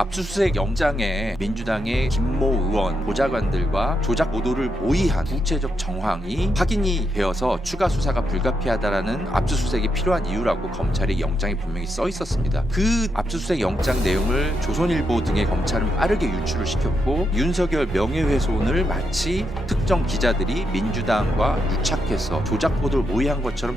압수수색 영장에 민주당의 김모 의원 보좌관들과 조작 보도를 모의한 구체적 정황이 확인이 되어서 추가 수사가 불가피하다라는 압수수색이 필요한 이유라고 검찰이 영장에 분명히 써 있었습니다. 그 압수수색 영장 내용을 조선일보 등의 검찰은 빠르게 유출을 시켰고 윤석열 명예훼손을 마치 특정 기자들이 민주당과 유착해서 조작 보도를 모의한 것처럼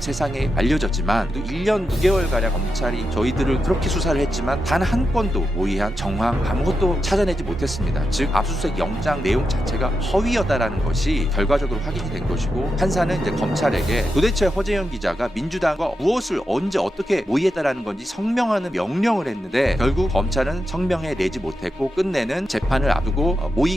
세상에 알려졌지만 또 1년 9개월 가량 검찰이 저희들을 그렇게 수사를 했지만 단 한 건도 모의한 정황 아무것도 찾아내지 못했습니다. 즉 압수수색 영장 내용 자체가 허위였다라는 것이 결과적으로 확인이 된 것이고 판사는 이제 검찰에게 도대체 허재현 기자가 민주당과 무엇을 언제 어떻게 모의했다라는 건지 성명하는 명령을 했는데 결국 검찰은 성명해 내지 못했고 끝내는 재판을 앞두고 어, 모의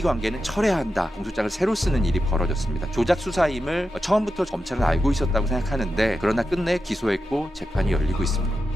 관계는 철회한다 공소장을 새로 쓰는 일이 벌어졌습니다. 조작 수사임을 처음부터 검찰은 알고 있었다고 생각하는데 그러나 끝내 기소했고 재판이 열리고 있습니다.